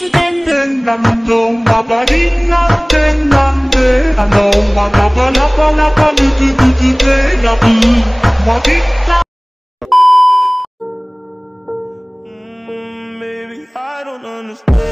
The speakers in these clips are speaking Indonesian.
Maybe Baby, I don't understand.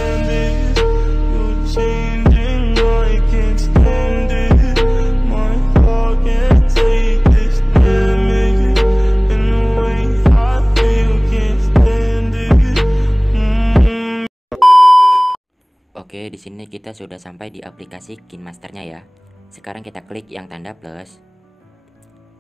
Kita sudah sampai di aplikasi KinMasternya ya. Sekarang kita klik yang tanda plus.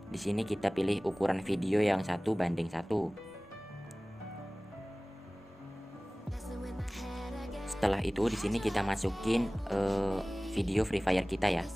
Di sini kita pilih ukuran video yang satu banding satu. Setelah itu di sini kita masukin eh, video Free Fire kita ya.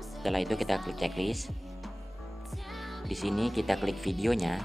Setelah itu kita klik checklist. Di sini kita klik videonya.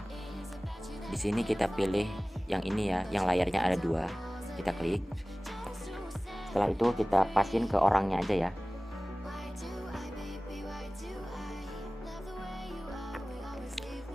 Di sini kita pilih yang ini ya, yang layarnya ada dua. Kita klik. Setelah itu kita pasin ke orangnya aja ya.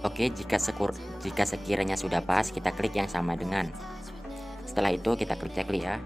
Oke, jika sekur jika sekiranya sudah pas, kita klik yang sama dengan. Setelah itu kita klik checklist ya.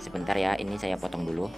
Sebentar ya, ini saya potong dulu.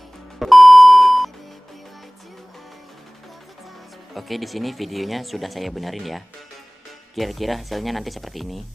Oke, di sini videonya sudah saya benerin ya. Kira-kira hasilnya nanti seperti ini.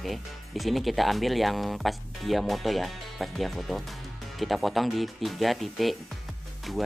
Oke, di sini kita ambil yang pas dia moto ya, pas dia foto. Kita potong di 3.2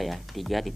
ya, 3.2.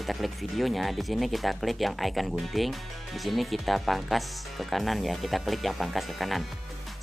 Kita klik videonya, di sini kita klik yang icon gunting, di sini kita pangkas ke kanan ya, kita klik yang pangkas ke kanan.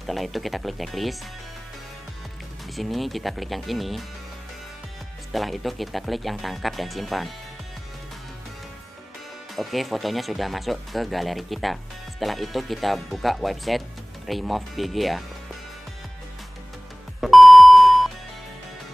Setelah itu kita klik checklist. Di sini kita klik yang ini. Setelah itu kita klik yang tangkap dan simpan. Oke, fotonya sudah masuk ke galeri kita. Setelah itu kita buka website remove BG ya.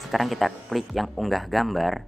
Sekarang kita klik yang unggah gambar.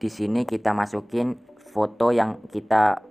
Di sini kita masukin foto yang kita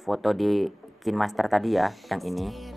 foto di KinMaster tadi ya, yang ini.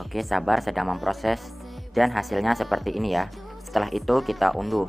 Oke, sabar sedang memproses dan hasilnya seperti ini ya. Setelah itu kita unduh.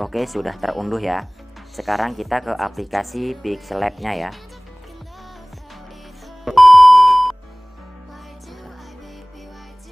Oke, sudah terunduh ya. Sekarang kita ke aplikasi Pixel Lab-nya ya.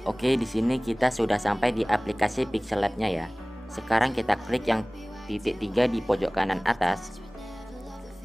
Oke, di sini kita sudah sampai di aplikasi Pixel Lab-nya ya. Sekarang kita klik yang titik tiga di pojok kanan atas.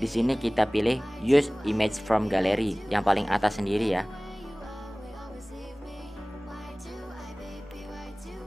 Di sini kita pilih Use Image from Gallery yang paling atas sendiri ya.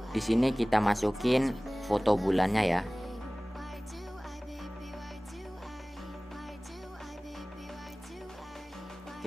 Di sini kita masukin foto bulannya ya.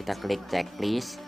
Kita klik checklist.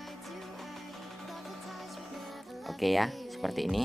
Oke ya, seperti ini.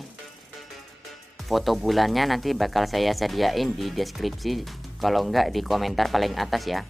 Foto bulannya nanti bakal saya sediain di deskripsi kalau enggak di komentar paling atas ya.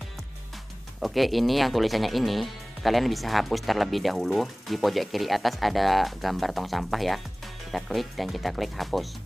Oke, ini yang tulisannya ini kalian bisa hapus terlebih dahulu. Di pojok kiri atas ada gambar tong sampah ya. Kita klik dan kita klik hapus.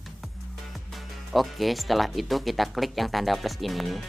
Oke, setelah itu kita klik yang tanda plus ini.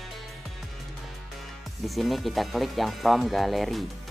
Di sini kita klik yang from gallery.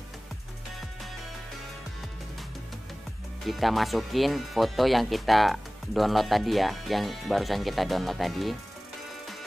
Kita masukin foto yang kita download tadi ya, yang barusan kita download tadi.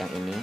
Yang ini.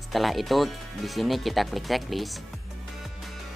Setelah itu di sini kita klik checklist.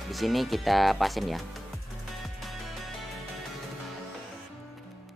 Di sini kita pasin ya.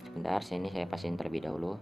Sebentar, sini saya pasin terlebih dahulu.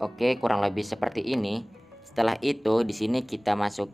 Oke, kurang lebih seperti ini. Setelah itu di sini kita masuk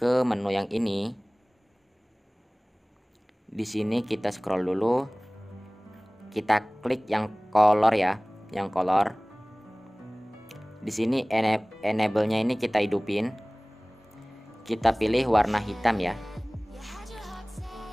ke menu yang ini. Di sini kita scroll dulu. Kita klik yang color ya, yang color. Di sini enable-nya ini kita hidupin. Kita pilih warna hitam ya.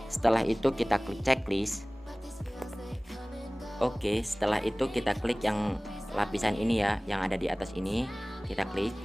Setelah itu kita klik checklist. Oke, setelah itu kita klik yang lapisan ini ya, yang ada di atas ini. Kita klik.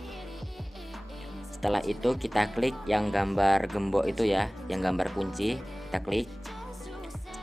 Setelah itu kita klik yang gambar gembok itu ya, yang gambar kunci. Kita klik.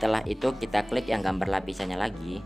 Setelah itu kita klik yang gambar lapisannya lagi.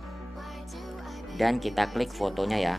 Dan kita klik fotonya ya.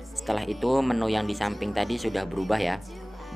Setelah itu menu yang di samping tadi sudah berubah ya.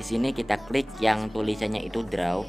Di sini kita klik yang tulisannya itu draw.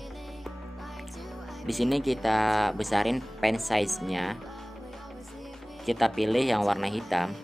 Di sini kita besarin pen size-nya. Kita pilih yang warna hitam.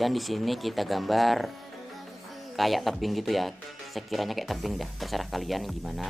Dan di sini kita gambar kayak tebing gitu ya. Sekiranya kayak tebing dah, terserah kalian gimana.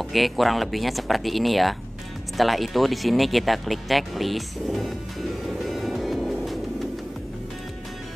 Oke, kurang lebihnya seperti ini ya. Setelah itu di sini kita klik checklist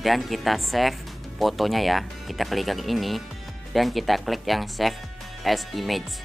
dan kita save fotonya ya. Kita klik yang ini dan kita klik yang save as image.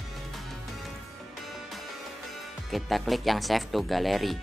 Kita klik yang save to gallery.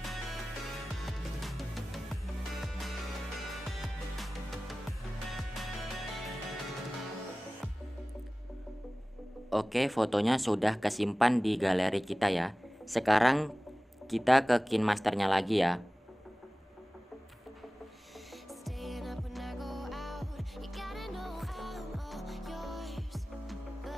Oke, fotonya sudah kesimpan di galeri kita ya. Sekarang kita ke KineMasternya lagi ya.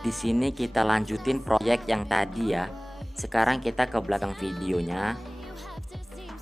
Di sini kita lanjutin proyek yang tadi ya. Sekarang kita ke belakang videonya.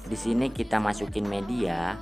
Di sini kita masukin media.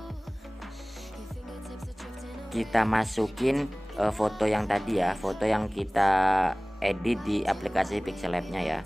Kita masukin uh, foto yang tadi ya foto yang kita edit di aplikasi Pixel Lab-nya ya.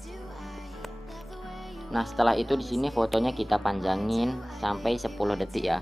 Nah setelah itu di sini fotonya kita panjangin sampai 10 detik ya.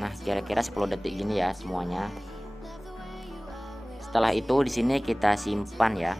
Nah kira-kira 10 detik gini ya semuanya. Setelah itu di sini kita simpan ya.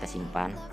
Kita simpan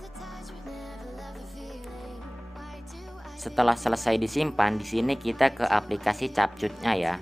Setelah selesai disimpan, di sini kita ke aplikasi capcutnya ya.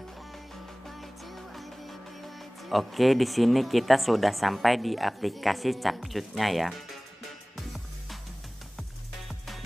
Oke, di sini kita sudah sampai di aplikasi capcutnya ya.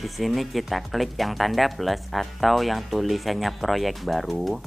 Di sini kita klik yang tanda plus atau yang tulisannya proyek baru.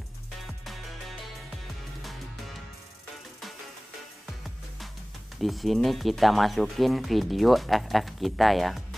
Di sini kita masukin video FF kita ya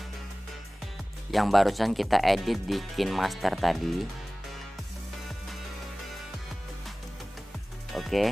yang barusan kita edit di KineMaster tadi. Oke.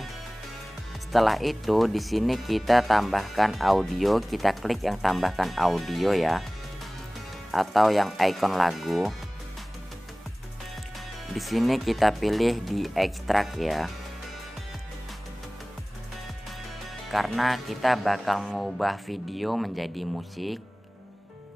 Setelah itu di sini kita tambahkan audio. Kita klik yang tambahkan audio ya. Atau yang icon lagu. Di sini kita pilih di ekstrak ya. Karena kita bakal mengubah video menjadi musik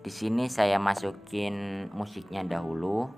di sini saya masukin musiknya dahulu.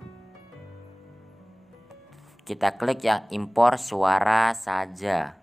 Kita klik yang impor suara saja.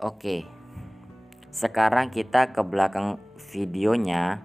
Oke. Sekarang kita ke belakang videonya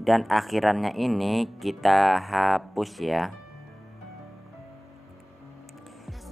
dan akhirannya ini kita hapus ya.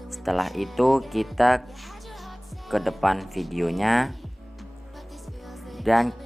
Setelah itu kita ke depan videonya dan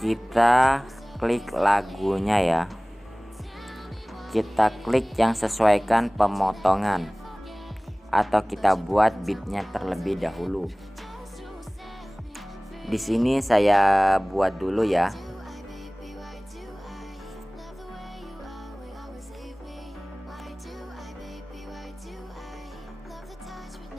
kita klik lagunya ya. Kita klik yang sesuaikan pemotongan. Atau kita buat beatnya terlebih dahulu. Di sini saya buat dulu ya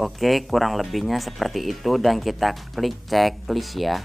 Oke kurang lebihnya seperti itu dan kita klik checklist ya.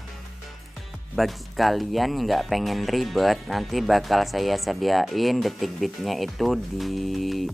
Bagi kalian nggak pengen ribet nanti bakal saya sediain detik bitnya itu di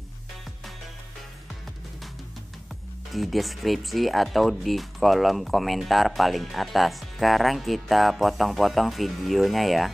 di deskripsi atau di kolom komentar paling atas. Sekarang kita potong-potong videonya ya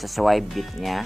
sesuai bitnya.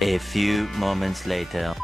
A few moments later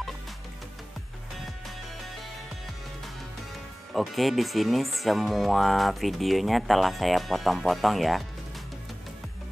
Oke di sini semua videonya telah saya potong-potong ya.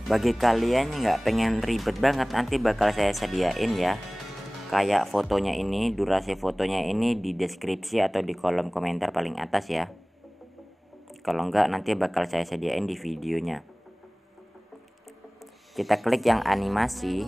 Bagi kalian yang nggak pengen ribet banget nanti bakal saya sediain ya. Kayak fotonya ini durasi fotonya ini di deskripsi atau di kolom komentar paling atas ya. Kalau enggak nanti bakal saya sediain di videonya. Kita klik yang animasi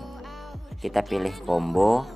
kita pilih combo.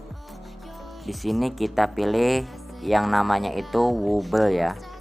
Di sini kita pilih yang namanya itu wobble ya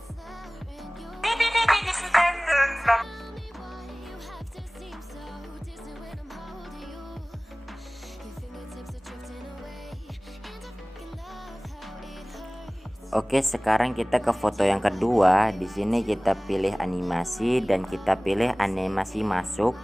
Oke, sekarang kita ke foto yang kedua. Di sini kita pilih animasi dan kita pilih animasi masuk.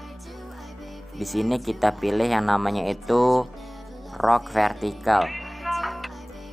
Di sini kita pilih yang namanya itu rock vertikal.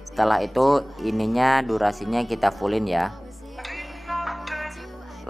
Setelah itu ininya durasinya kita fullin ya.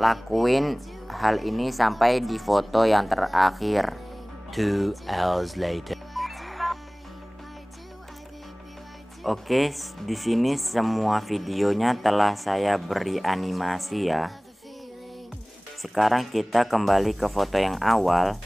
Lakuin hal ini sampai di foto yang terakhir. Two hours later. Oke, di sini semua videonya telah saya beri animasi ya. Sekarang kita kembali ke foto yang awal.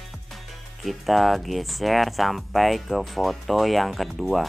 Kita geser sampai ke foto yang kedua.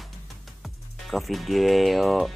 Ke video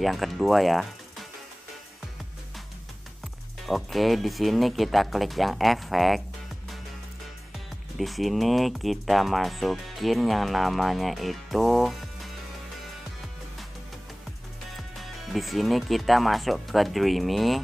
yang kedua ya. Oke, di sini kita klik yang efek. Di sini kita masukin yang namanya itu di sini kita masuk ke dreamy.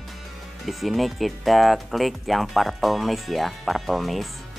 Di sini kita klik yang purple mist ya purple mist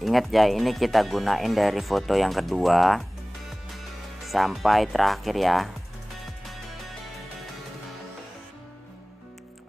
ingat ya ini kita gunain dari foto yang kedua sampai terakhir ya.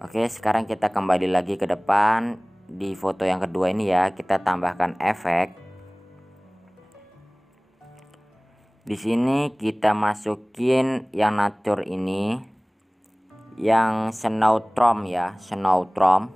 Oke sekarang kita kembali lagi ke depan. Di foto yang kedua ini ya kita tambahkan efek di sini kita masukin yang nature ini yang snowtrom ya snowtrom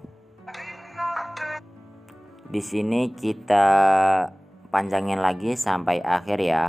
di sini kita panjangin lagi sampai akhir ya.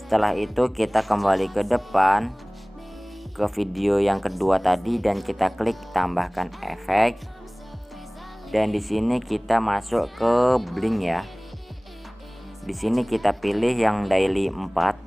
Setelah itu kita kembali ke depan ke video yang kedua tadi dan kita klik tambahkan efek. Dan di sini kita masuk ke bling ya di sini kita pilih yang daily 4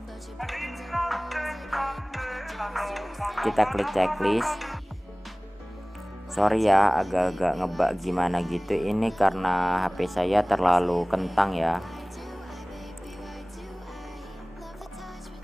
kita klik checklist. Sorry ya agak-agak ngebak gimana gitu. Ini karena HP saya terlalu kentang ya.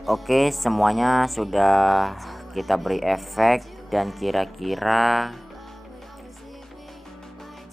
Oke semuanya sudah kita beri efek dan kira-kira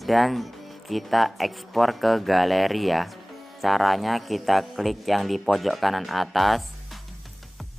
dan kita ekspor ke galeri ya caranya kita klik yang di pojok kanan atas.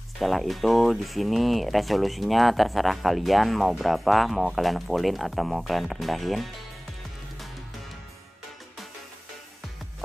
Setelah itu di sini resolusinya terserah kalian mau berapa mau kalian fullin atau mau kalian rendahin.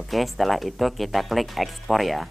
Oke setelah itu kita klik ekspor ya